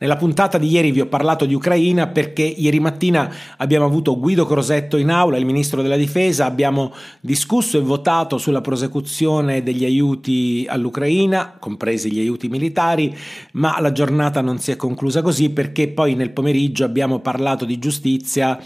Nella puntata di ieri vi ho parlato di Ucraina perché ieri mattina abbiamo avuto Guido Crosetto in aula, il ministro della difesa, abbiamo discusso e votato sulla prosecuzione degli aiuti all'Ucraina, compresi gli aiuti militari, ma la giornata non si è conclusa così perché poi nel pomeriggio abbiamo parlato di giustizia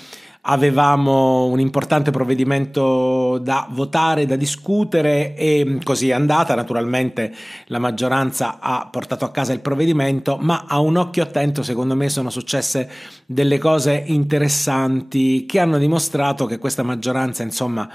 avevamo un importante provvedimento da votare, da discutere e così è andata. Naturalmente la maggioranza ha portato a casa il provvedimento, ma a un occhio attento secondo me sono successe delle cose interessanti che hanno dimostrato che questa maggioranza insomma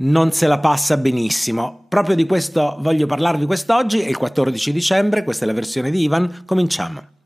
non se la passa benissimo. Proprio di questo voglio parlarvi quest'oggi, è il 14 dicembre, questa è la versione di Ivan, cominciamo.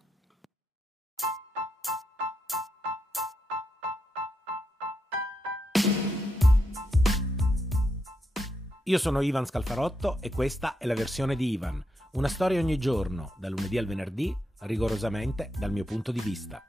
Io sono Ivan Scalfarotto e questa è la versione di Ivan, una storia ogni giorno, da lunedì al venerdì, rigorosamente dal mio punto di vista.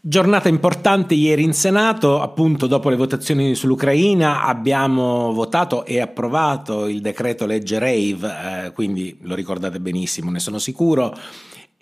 Giornata importante ieri in Senato, appunto dopo le votazioni sull'Ucraina abbiamo votato e approvato il decreto legge Rave, eh, quindi lo ricordate benissimo, ne sono sicuro.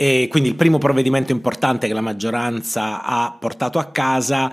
E quindi il primo provvedimento importante che la maggioranza ha portato a casa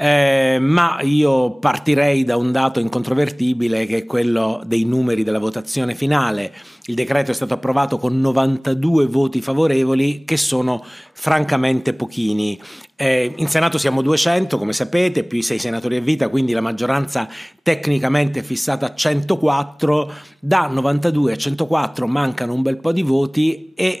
eh, ma io partirei da un dato incontrovertibile che è quello dei numeri della votazione finale. Il decreto è stato approvato con 92 voti favorevoli, che sono francamente pochini. Eh, in Senato siamo 200, come sapete, più i 6 senatori a vita, quindi la maggioranza tecnicamente è fissata a 104. Da 92 a 104 mancano un bel po' di voti e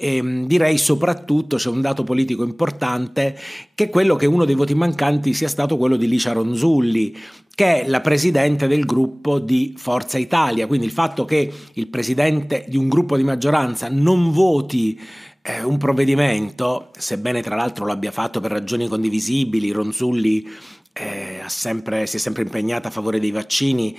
ehm, direi soprattutto c'è un dato politico importante che è quello che uno dei voti mancanti sia stato quello di Licia Ronzulli, che è la presidente del gruppo di Forza Italia. Quindi il fatto che il presidente di un gruppo di maggioranza non voti eh, un provvedimento, sebbene tra l'altro lo abbia fatto per ragioni condivisibili, Ronzulli eh, sempre, si è sempre impegnata a favore dei vaccini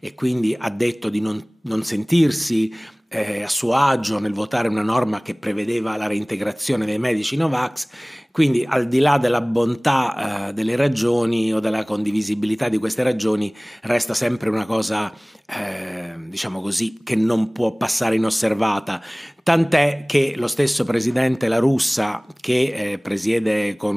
e quindi ha detto di non, non sentirsi eh, a suo agio nel votare una norma che prevedeva la reintegrazione dei medici Novax, quindi al di là della bontà eh, delle ragioni o della condivisibilità di queste ragioni, resta sempre una cosa, eh, diciamo così, che non può passare inosservata. Tant'è che lo stesso presidente La Russa, che eh, presiede con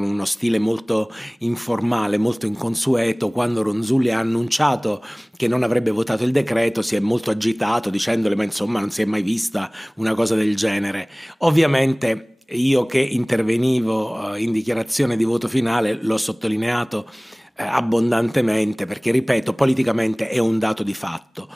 uno stile molto informale, molto inconsueto, quando Ronzulli ha annunciato che non avrebbe votato il decreto, si è molto agitato dicendole: Ma insomma, non si è mai vista una cosa del genere. Ovviamente io che intervenivo eh, in dichiarazione di voto finale l'ho sottolineato eh, abbondantemente perché, ripeto, politicamente è un dato di fatto.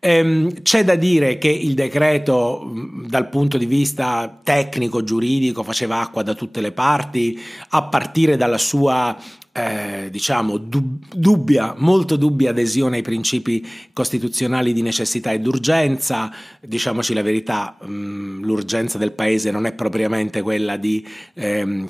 Ehm, c'è da dire che il decreto dal punto di vista tecnico, giuridico, faceva acqua da tutte le parti, a partire dalla sua eh, diciamo, dub- dubbia, molto dubbia adesione ai principi costituzionali di necessità ed urgenza. Diciamoci la verità, mh, l'urgenza del paese non è propriamente quella di ehm,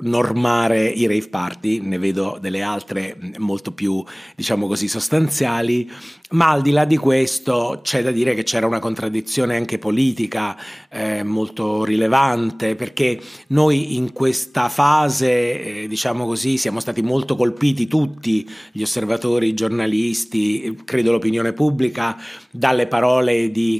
normare i rave party, ne vedo delle altre molto più, diciamo così, sostanziali, ma al di là di questo c'è da dire che c'era una contraddizione anche politica eh, molto rilevante, perché noi in questa fase, eh, diciamo così, siamo stati molto colpiti tutti, gli osservatori, i giornalisti, credo l'opinione pubblica, dalle parole di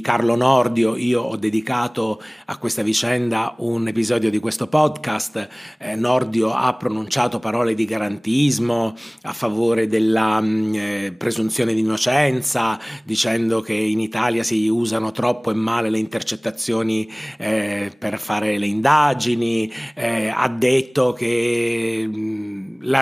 Carlo Nordio. Io ho dedicato a questa vicenda un episodio di questo podcast. Eh, Nordio ha pronunciato parole di garantismo a favore della mm, eh, presunzione di innocenza, dicendo che in Italia si usano troppo e male le intercettazioni eh, per fare le indagini, eh, ha detto che mh, mm, la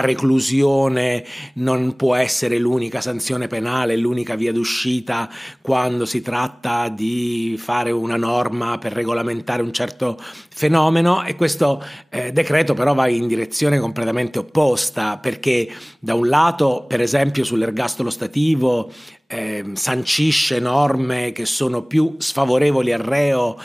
reclusione non può essere l'unica sanzione penale, l'unica via d'uscita quando si tratta di fare una norma per regolamentare un certo fenomeno. E questo eh, decreto però va in direzione completamente opposta perché da un lato per esempio sull'ergastolo stativo eh, sancisce norme che sono più sfavorevoli al reo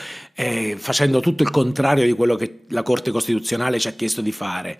eh, facendo tutto il contrario di quello che la Corte Costituzionale ci ha chiesto di fare.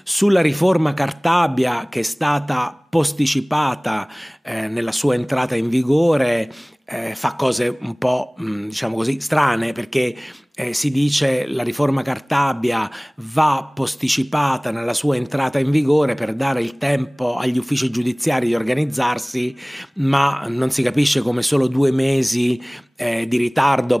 Sulla riforma Cartabia che è stata posticipata eh, nella sua entrata in vigore eh, fa cose un po', mh, diciamo così, strane perché eh, si dice la riforma Cartabia va posticipata nella sua entrata in vigore per dare il tempo agli uffici giudiziari di organizzarsi, ma non si capisce come solo due mesi eh, di ritardo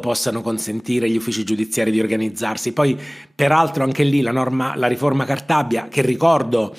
possano consentire agli uffici giudiziari di organizzarsi. Poi, peraltro, anche lì la, norma, la riforma Cartabia, che ricordo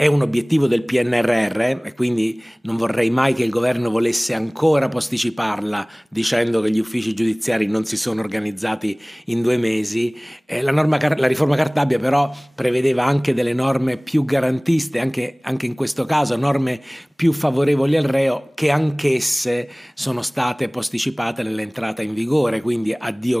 è un obiettivo del PNRR e quindi non vorrei mai che il governo volesse ancora posticiparla dicendo che gli uffici giudiziari non si sono organizzati in due mesi. Eh, la, norma, la, riforma Cartabia però prevedeva anche delle norme più garantiste, anche, anche in questo caso norme più favorevoli al reo che anch'esse sono state posticipate nell'entrata in vigore, quindi addio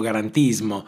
garantismo.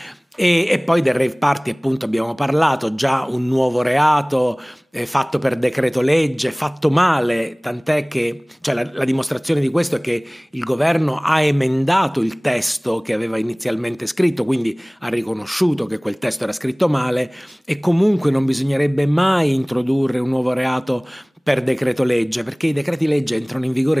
E, e, poi del rave party appunto abbiamo parlato, già un nuovo reato eh, fatto per decreto legge, fatto male, tant'è che cioè la, la, dimostrazione di questo è che il governo ha emendato il testo che aveva inizialmente scritto, quindi ha riconosciuto che quel testo era scritto male e comunque non bisognerebbe mai introdurre un nuovo reato per decreto legge, perché i decreti legge entrano in vigore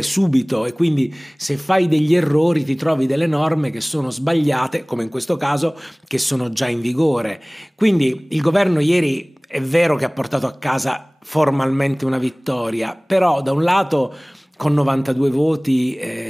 subito e quindi se fai degli errori ti trovi delle norme che sono sbagliate, come in questo caso, che sono già in vigore. Quindi il governo ieri è vero che ha portato a casa formalmente una vittoria, però da un lato con 92 voti eh,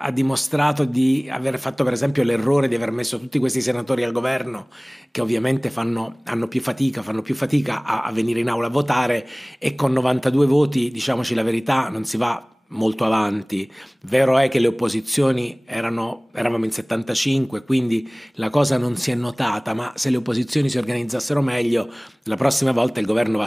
ha dimostrato di aver fatto per esempio l'errore di aver messo tutti questi senatori al governo che ovviamente fanno, hanno più fatica, fanno più fatica a, a venire in aula a votare e con 92 voti, diciamoci la verità, non si va molto avanti. Vero è che le opposizioni erano, eravamo in 75, quindi la cosa non si è notata, ma se le opposizioni si organizzassero meglio, la prossima volta il governo va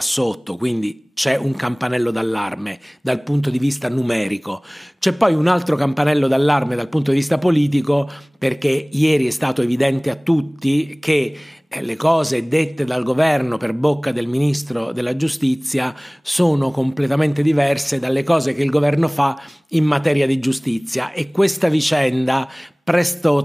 sotto, quindi c'è un campanello d'allarme dal punto di vista numerico. C'è poi un altro campanello d'allarme dal punto di vista politico, perché ieri è stato evidente a tutti che le cose dette dal governo per bocca del ministro della giustizia sono completamente diverse dalle cose che il governo fa in materia di giustizia e questa vicenda presto o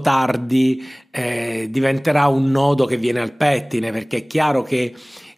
tardi eh, diventerà un nodo che viene al pettine perché è chiaro che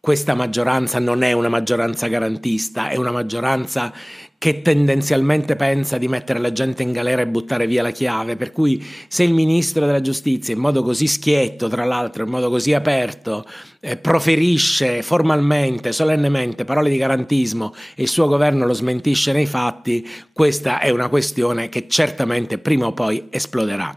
questa maggioranza non è una maggioranza garantista, è una maggioranza che tendenzialmente pensa di mettere la gente in galera e buttare via la chiave, per cui se il ministro della giustizia in modo così schietto, tra l'altro in modo così aperto, eh, proferisce formalmente, solennemente parole di garantismo e il suo governo lo smentisce nei fatti, questa è una questione che certamente prima o poi esploderà.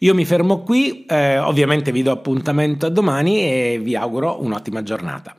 Io mi fermo qui, eh, ovviamente vi do appuntamento a domani e vi auguro un'ottima giornata.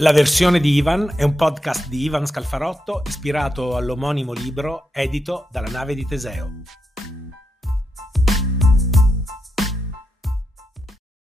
La versione di Ivan è un podcast di Ivan Scalfarotto ispirato all'omonimo libro edito dalla nave di Teseo.